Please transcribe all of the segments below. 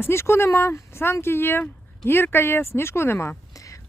А сніжку нема, санки є, гірка є, сніжку нема.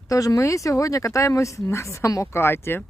Тож ми сьогодні катаємось на самокаті.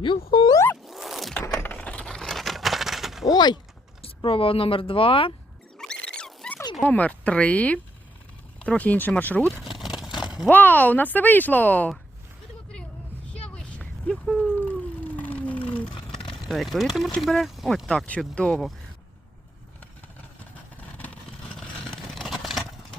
Юху! Ой! Спроба номер два. Номер три. Трохи інший маршрут. Вау! У нас все вийшло! Ще вище. Юху! Траєкторію Тимурчик бере. Ось так чудово.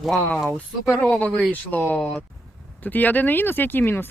Вау, суперово вийшло. Тут є один мінус, який мінус?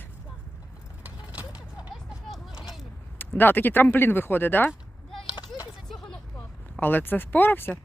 Оглублення. Да, такий трамплін виходить, да? Да, я із цього не впав. Але це спорався.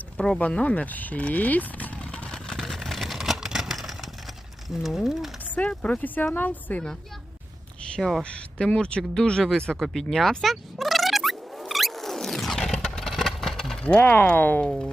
Спроба номер 6. Ну, все, професіонал сина. Що ж, Тимурчик дуже високо піднявся. Вау!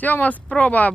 Сьома спроба